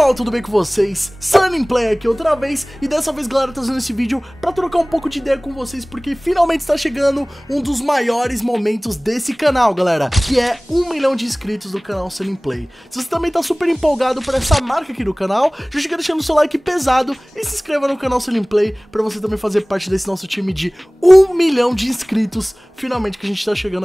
pessoal, tudo bem com vocês? Sunny Play aqui outra vez e dessa vez, galera, trazendo esse vídeo pra trocar um pouco de ideia com vocês porque finalmente está chegando um dos maiores momentos desse canal, galera, que é um milhão de inscritos do canal Sunny Play. Se você também tá super empolgado por essa marca aqui do canal, já chega deixando o seu like pesado e se inscreva no canal Sunny Play pra você também fazer parte desse nosso time de um milhão de inscritos, finalmente que a gente tá chegando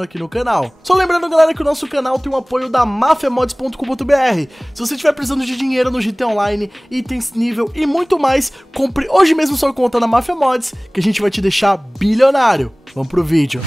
aqui no canal. Só lembrando, galera, que o nosso canal tem o apoio da mafiamods.com.br. Se você tiver precisando de dinheiro no GT Online, itens, nível e muito mais, compre hoje mesmo sua conta na Mafia Mods, que a gente vai te deixar bilionário. Vamos pro vídeo.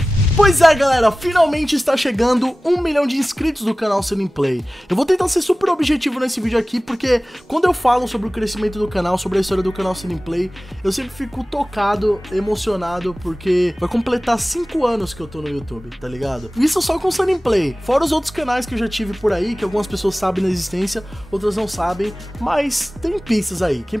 Pois é, galera, finalmente está chegando um milhão de inscritos do canal Selling Play. Eu vou tentar ser super objetivo nesse vídeo aqui, porque quando eu falo sobre o crescimento do canal, sobre a história do canal Selling Play, eu sempre fico tocado, emocionado, porque vai completar 5 anos que eu tô no YouTube, tá ligado? Isso só com Selling Play, fora os outros canais que eu já tive por aí, que algumas pessoas sabem da existência, outras não sabem, mas tem pistas aí, quem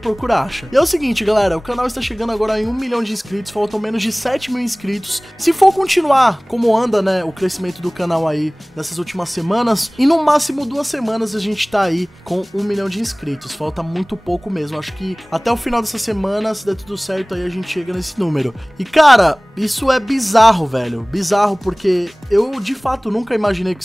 procura acha. E é o seguinte, galera, o canal está chegando agora em um milhão de inscritos, faltam menos de 7 mil inscritos. Se for continuar como anda, né, o crescimento do canal aí nessas últimas semanas. E no máximo duas semanas a gente tá aí com um milhão de inscritos. Falta muito pouco mesmo. Acho que até o final dessa semana, se der tudo certo, aí a gente chega nesse número. E cara, isso é bizarro, velho. Bizarro porque eu de fato nunca imaginei que o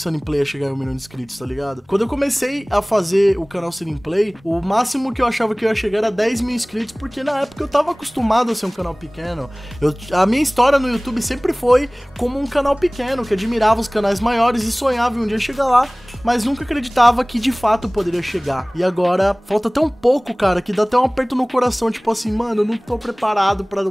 Sunny Play ia chegar a um milhão de inscritos, tá ligado? Quando eu comecei a fazer o canal Sunny Play, o máximo que eu achava que eu ia chegar era 10 mil inscritos, porque na época eu tava acostumado a ser um canal pequeno. Eu, a minha história no YouTube sempre foi com como um canal pequeno, que admirava os canais maiores e sonhava em um dia chegar lá, mas nunca acreditava que de fato poderia chegar. E agora falta tão pouco, cara, que dá até um aperto no coração, tipo assim, mano, eu não tô preparado para um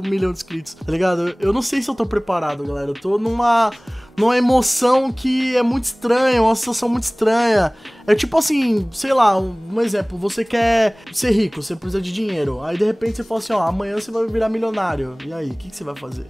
milhão de inscritos, tá ligado? Eu não sei se eu tô preparado, galera. Eu tô numa numa emoção que é muito estranha, uma situação muito estranha. É tipo assim, sei lá, um, exemplo, você quer ser rico, você precisa de dinheiro. Aí de repente você fala assim, ó, amanhã você vai virar milionário. E aí, o que, que você vai fazer?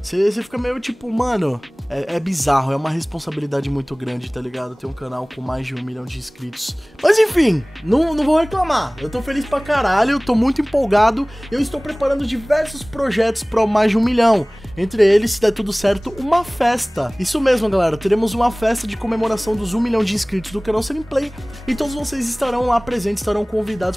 Você, você fica meio tipo, mano, é, é, bizarro, é uma responsabilidade muito grande, tá ligado? Ter um canal com mais de um milhão de inscritos. Mas enfim, não, não vou reclamar. Eu tô feliz pra caralho, tô muito empolgado. Eu estou preparando diversos projetos para mais de um milhão. Entre eles, se der tudo certo, uma festa. Isso mesmo, galera. Teremos uma festa de comemoração dos 1 milhão de inscritos do canal Selling Play. E todos vocês estarão lá presentes, estarão convidados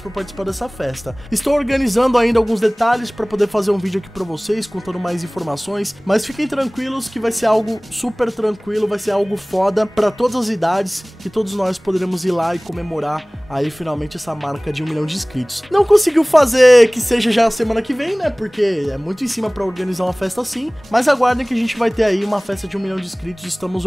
para participar dessa festa. Estou organizando ainda alguns detalhes para poder fazer um vídeo aqui para vocês, contando mais informações. Mas fiquem tranquilos que vai ser algo super tranquilo, vai ser algo foda para todas as idades, que todos nós poderemos ir lá e comemorar aí finalmente essa marca de um milhão de inscritos. Não conseguiu fazer que seja já semana que vem, né? Porque é muito em cima para organizar uma festa assim, mas aguardem que a gente vai ter aí uma festa de um milhão de inscritos, estamos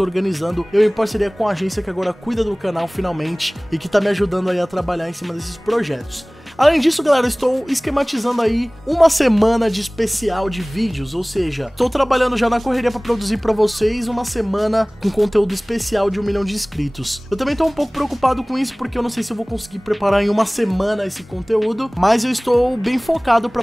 organizando, eu em parceria com a agência que agora cuida do canal finalmente e que tá me ajudando aí a trabalhar em cima desses projetos. Além disso, galera, estou esquematizando aí uma semana de especial de vídeos, ou seja, estou trabalhando já na correria para produzir para vocês uma semana com conteúdo especial de um milhão de inscritos. Eu também estou um pouco preocupado com isso porque eu não sei se eu vou conseguir preparar em uma semana esse conteúdo, mas eu estou bem focado para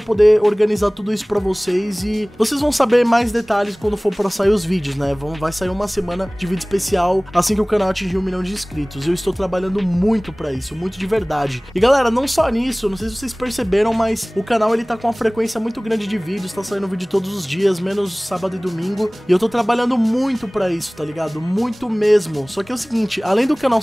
poder organizar tudo isso para vocês e vocês vão saber mais detalhes quando for para sair os vídeos, né? Vão, vai sair uma semana de vídeo especial assim que o canal atingir um milhão de inscritos. Eu estou trabalhando muito para isso, muito de verdade. E galera, não só nisso, não sei se vocês perceberam, mas o canal ele tá com uma frequência muito grande de vídeos, tá saindo vídeo todos os dias, menos sábado e domingo. E eu tô trabalhando muito pra isso, tá ligado? Muito mesmo. Só que é o seguinte, além do canal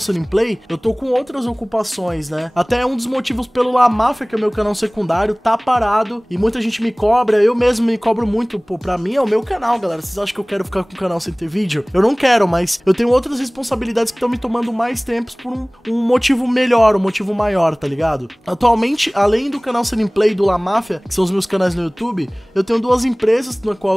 Sunny Play, eu tô com outras ocupações, né? Até um dos motivos pelo La Mafia, que é o meu canal secundário, tá parado e muita gente me cobra, eu mesmo me cobro muito, pô, pra mim é o meu canal, galera. Vocês acham que eu quero ficar com o canal sem ter vídeo? Eu não quero, mas eu tenho outras responsabilidades que estão me tomando mais tempos por um, um motivo melhor, um motivo maior, tá ligado? Atualmente além do canal Selling Play do La Máfia, que são os meus canais no YouTube, eu tenho duas empresas na qual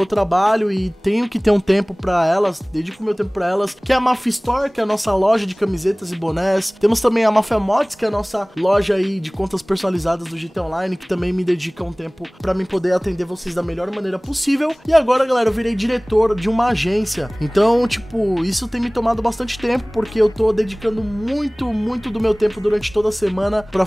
eu trabalho e tenho que ter um tempo para elas, dedico meu tempo para elas, que é a Mafia Store, que é a nossa loja de camisetas e bonés. Temos também a Mafia Mods, que é a nossa loja aí de contas personalizadas do GT Online, que também me dedica um tempo para mim poder atender vocês da melhor maneira possível. E agora, galera, eu virei diretor de uma agência. Então, tipo, isso tem me tomado bastante tempo, porque eu tô dedicando muito, muito do meu tempo durante toda a semana para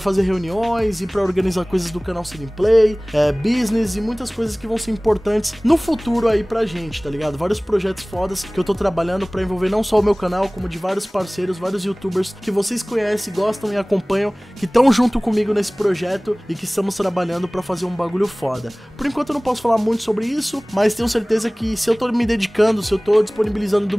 fazer reuniões reuniões e para organizar coisas do canal Sering Play, é, business e muitas coisas que vão ser importantes no futuro aí pra gente, tá ligado? Vários projetos fodas que eu tô trabalhando para envolver não só o meu canal, como de vários parceiros, vários youtubers que vocês conhecem, gostam e acompanham, que estão junto comigo nesse projeto e que estamos trabalhando para fazer um bagulho foda. Por enquanto eu não posso falar muito sobre isso, mas tenho certeza que se eu tô me dedicando, se eu tô disponibilizando do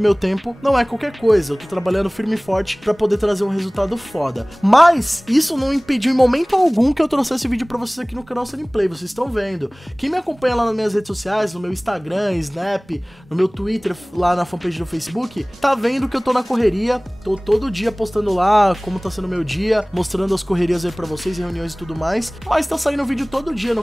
meu tempo, não é qualquer coisa. Eu tô trabalhando firme e forte para poder trazer um resultado foda. Mas isso não impediu em momento algum que eu trouxesse vídeo para vocês aqui no canal Play. Vocês estão vendo. Quem me acompanha lá nas minhas redes sociais, no meu Instagram, Snap, no meu Twitter, lá na fanpage do Facebook, tá vendo que eu tô na correria. Tô todo dia postando lá como tá sendo meu dia, mostrando as correrias aí para vocês, reuniões e tudo mais. Mas tá saindo vídeo todo dia no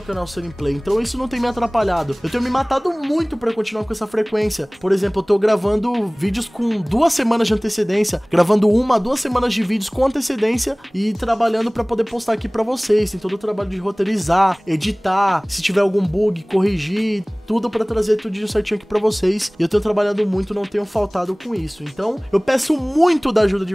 canal Play. Então isso não tem me atrapalhado. Eu tenho me matado muito para continuar com essa frequência. Por exemplo, eu tô gravando vídeos com duas semanas de antecedência, gravando uma, duas semanas de vídeos com antecedência e trabalhando para poder postar aqui para vocês. Tem todo o trabalho de roteirizar, editar, se tiver algum bug, corrigir, tudo para trazer tudo certinho aqui para vocês. E eu tenho trabalhado muito, não tenho faltado com isso. Então, eu peço muito da ajuda de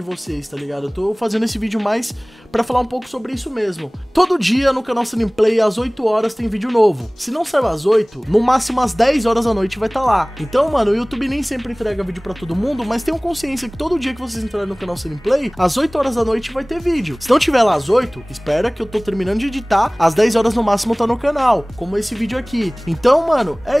vocês, tá ligado? Eu tô fazendo esse vídeo mais para falar um pouco sobre isso mesmo. Todo dia no canal Play às 8 horas tem vídeo novo. Se não sair às 8, no máximo às 10 horas da noite vai estar tá lá. Então, mano, o YouTube nem sempre entrega vídeo para todo mundo, mas tenham consciência que todo dia que vocês entrarem no canal Play, às 8 horas da noite vai ter vídeo. Se não tiver lá às 8, espera que eu tô terminando de editar, às 10 horas no máximo tá no canal, como esse vídeo aqui. Então, mano, é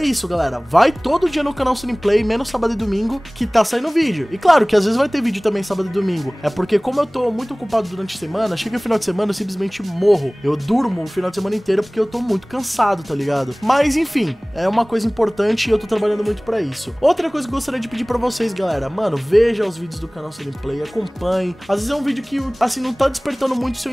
isso, galera. Vai todo dia no canal Play, menos sábado e domingo, que tá saindo vídeo. E claro que às vezes vai ter vídeo também sábado e domingo. É porque como eu tô muito ocupado durante a semana, chega o final de semana eu simplesmente morro. Eu durmo o final de semana inteiro porque eu tô muito cansado, tá ligado? Mas enfim, é uma coisa importante e eu tô trabalhando muito para isso. Outra coisa que eu gostaria de pedir para vocês, galera, mano, veja os vídeos do canal Play, acompanhe. Às vezes é um vídeo que, assim, não tá despertando muito seu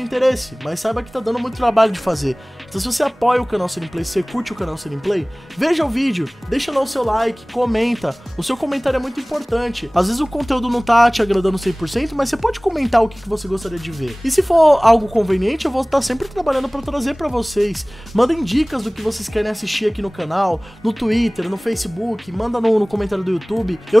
interesse, mas saiba que tá dando muito trabalho de fazer. Então se você apoia o canal Play, se você curte o canal Play, veja o vídeo, deixa lá o seu like, comenta. O seu comentário é muito importante. Às vezes o conteúdo não tá te agradando 100%, mas você pode comentar o que, que você gostaria de ver. E se for algo conveniente, eu vou estar sempre trabalhando para trazer para vocês. Mandem dicas do que vocês querem assistir aqui no canal, no Twitter, no Facebook, manda no, no comentário do YouTube. Eu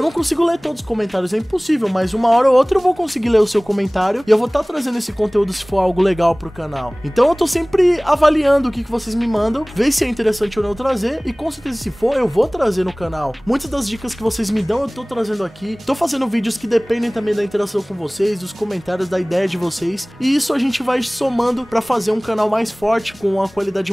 não consigo ler todos os comentários, é impossível, mas uma hora ou outra eu vou conseguir ler o seu comentário e eu vou estar trazendo esse conteúdo se for algo legal pro canal. Então eu tô sempre avaliando o que, que vocês me mandam, ver se é interessante ou não trazer e com certeza se for, eu vou trazer no canal. Muitas das dicas que vocês me dão eu tô trazendo aqui. Tô fazendo vídeos que dependem também da interação com vocês, dos comentários, da ideia de vocês. E isso a gente vai somando para fazer um canal mais forte, com uma qualidade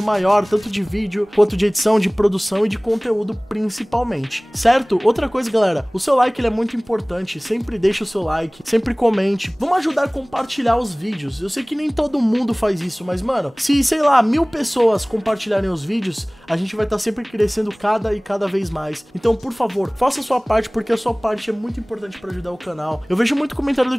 maior, tanto de vídeo quanto de edição, de produção e de conteúdo principalmente. Certo? Outra coisa, galera, o seu like ele é muito importante. Sempre deixa o seu like, sempre comente. Vamos ajudar a compartilhar os vídeos. Eu sei que nem todo mundo faz isso, mas mano, se sei lá, mil pessoas compartilharem os vídeos, a gente vai estar tá sempre crescendo cada e cada vez mais. Então, por favor, faça a sua parte, porque a sua parte é muito importante para ajudar o canal. Eu vejo muito comentário do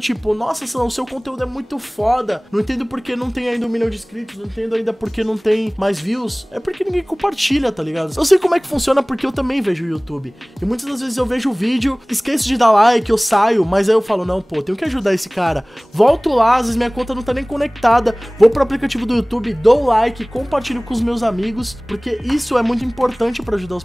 tipo, nossa, o seu conteúdo é muito foda. Não entendo porque não tem ainda um milhão de inscritos, não entendo ainda porque não tem mais views. É porque ninguém compartilha, tá ligado? Eu sei como é que funciona porque eu também vejo o YouTube. E muitas das vezes eu vejo o vídeo, esqueço de dar like, eu saio, mas aí eu falo, não, pô, tenho que ajudar esse cara. Volto lá, às vezes minha conta não tá nem conectada, vou pro aplicativo do YouTube, dou like, compartilho com os meus amigos, porque isso é muito importante para ajudar os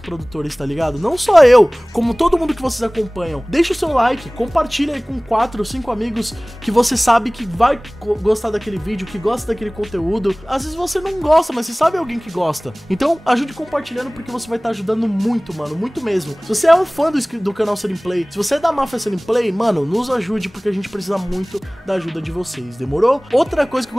produtores, tá ligado? Não só eu, como todo mundo que vocês acompanham. Deixa o seu like, compartilha aí com quatro ou cinco amigos que você sabe que vai gostar daquele vídeo, que gosta daquele conteúdo. Às vezes você não gosta, mas você sabe alguém que gosta. Então ajude compartilhando porque você vai estar tá ajudando muito, mano, muito mesmo. Se você é um fã do, do canal Serim Play, se você é da Mafia Serim Play, mano, nos ajude porque a gente precisa muito da ajuda de vocês, demorou? Outra coisa que eu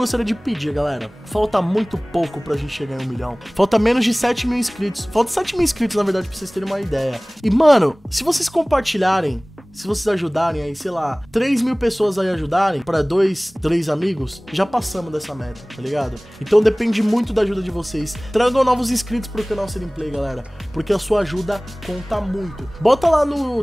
gostaria de pedir, galera, falta muito pouco pra gente chegar em um milhão. Falta menos de 7 mil inscritos. Falta 7 mil inscritos, na verdade, pra vocês terem uma ideia. E, mano, se vocês compartilharem se vocês ajudarem aí, sei lá, 3 mil pessoas aí ajudarem para dois, três amigos, já passamos dessa meta, tá ligado? Então depende muito da ajuda de vocês. Tragam novos inscritos pro canal Serim Play, galera, porque a sua ajuda conta muito. Bota lá no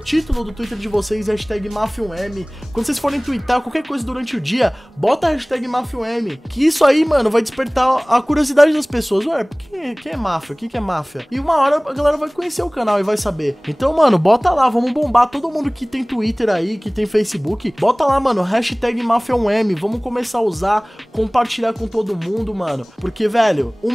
título do Twitter de vocês hashtag MafiumM. Quando vocês forem twittar qualquer coisa durante o dia, bota a hashtag MafiumM. Que isso aí, mano, vai despertar a curiosidade das pessoas. Ué, quem, quem é máfia? O que, que é máfia? E uma hora a galera vai conhecer o canal e vai saber. Então, mano, bota lá, vamos bombar todo mundo que tem tem Twitter aí, que tem Facebook, bota lá, mano, hashtag MafiaUM, vamos começar a usar, compartilhar com todo mundo, mano. Porque, velho, um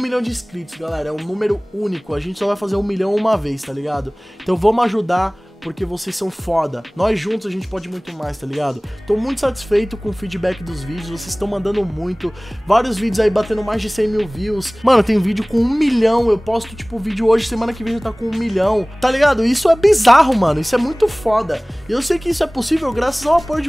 milhão de inscritos, galera, é um número único. A gente só vai fazer um milhão uma vez, tá ligado? Então vamos ajudar porque vocês são foda. Nós juntos a gente pode muito mais, tá ligado? Tô muito satisfeito com o feedback dos vídeos, vocês estão mandando muito. Vários vídeos aí batendo mais de 100 mil views. Mano, tem vídeo com um milhão. Eu posto, tipo, vídeo hoje, semana que vem já tá com um milhão. Tá ligado? Isso é bizarro, mano. Isso é muito foda. E eu sei que isso é possível graças ao apoio de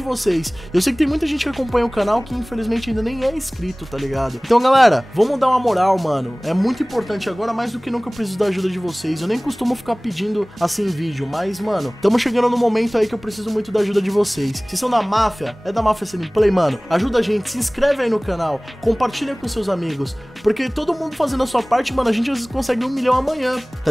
vocês. Eu sei que tem muita gente que acompanha o canal que infelizmente ainda nem é inscrito, tá ligado? Então, galera, vamos dar uma moral, mano. É muito importante agora, mais do que nunca eu preciso da ajuda de vocês. Eu nem costumo ficar pedindo assim vídeo, mas, mano, estamos chegando no momento aí que eu preciso muito da ajuda de vocês. Vocês são da máfia, é da máfia Play, mano. Ajuda a gente, se inscreve aí no canal, compartilha com seus amigos, porque todo mundo fazendo a sua parte, mano, a gente às vezes consegue um milhão amanhã, tá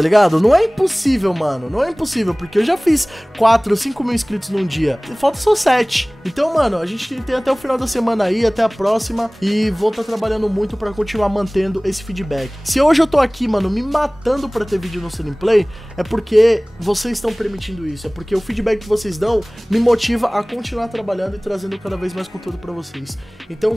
ligado? Não é impossível, mano, não é impossível, porque eu já fiz 4, 5 mil inscritos num dia, falta só 7. Então, mano, a gente tem até o final da semana aí, até a próxima, e vou estar tá trabalhando muito para continuar mantendo esse feedback. Se hoje eu tô aqui, mano, me matando para ter vídeo no Selling Play, é porque vocês estão permitindo isso, é porque o feedback que vocês dão me motiva a continuar trabalhando e trazendo cada vez mais conteúdo para vocês. Então,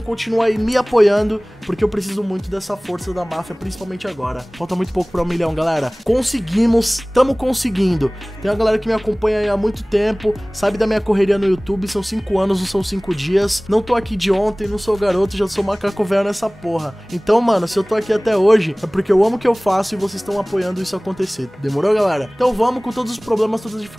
continua aí me apoiando, porque eu preciso muito dessa força da máfia, principalmente agora. Falta muito pouco para um milhão, galera. Conseguimos, estamos conseguindo. Tem uma galera que me acompanha há muito tempo, sabe da minha correria no YouTube, são 5 anos, não são 5 dias. Não tô aqui de ontem, não sou garoto, já sou macaco velho nessa porra. Então, mano, se eu tô aqui até hoje, é porque eu amo o que eu faço e vocês estão apoiando isso acontecer. Demorou, galera? Então vamos com todos os problemas, todas as dificuldades,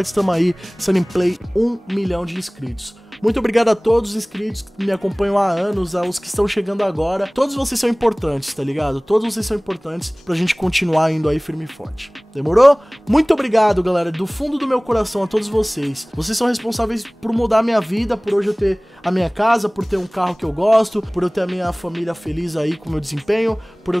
estamos aí, Sunny Play 1 milhão de inscritos. Muito obrigado a todos os inscritos que me acompanham há anos, aos que estão chegando agora. Todos vocês são importantes, tá ligado? Todos vocês são importantes pra gente continuar indo aí firme e forte. Demorou? Muito obrigado, galera, do fundo do meu coração a todos vocês. Vocês são responsáveis por mudar minha vida, por hoje eu ter a minha casa, por ter um carro que eu gosto, por eu ter a minha família feliz aí com o meu desempenho, por eu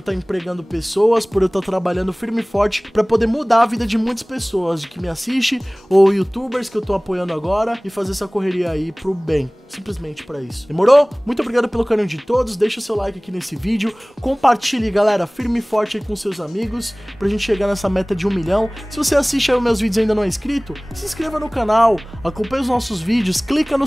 estar empregando pessoas, por eu estar trabalhando firme e forte para poder mudar a vida de muitas pessoas que me assiste ou youtubers que eu tô apoiando agora e fazer essa correria aí pro bem, simplesmente para isso. Demorou? Muito obrigado pelo carinho de todos, deixa o seu like aqui nesse vídeo, compartilhe, galera, firme e forte aí com seus amigos pra gente chegar nessa meta de um milhão. Se você assiste aí os meus vídeos e ainda não é inscrito, se inscreva no canal, acompanhe os nossos vídeos, clica no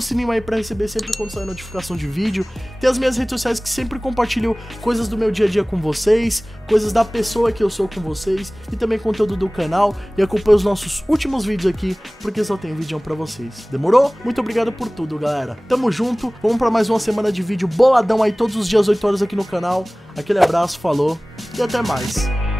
sininho aí para receber quando sair notificação de vídeo. Tem as minhas redes sociais que sempre compartilho coisas do meu dia a dia com vocês, coisas da pessoa que eu sou com vocês e também conteúdo do canal e acompanhe os nossos últimos vídeos aqui, porque só tem vídeo para vocês. Demorou? Muito obrigado por tudo, galera. Tamo junto, vamos para mais uma semana de vídeo boladão aí todos os dias 8 horas aqui no canal. Aquele abraço, falou e até mais.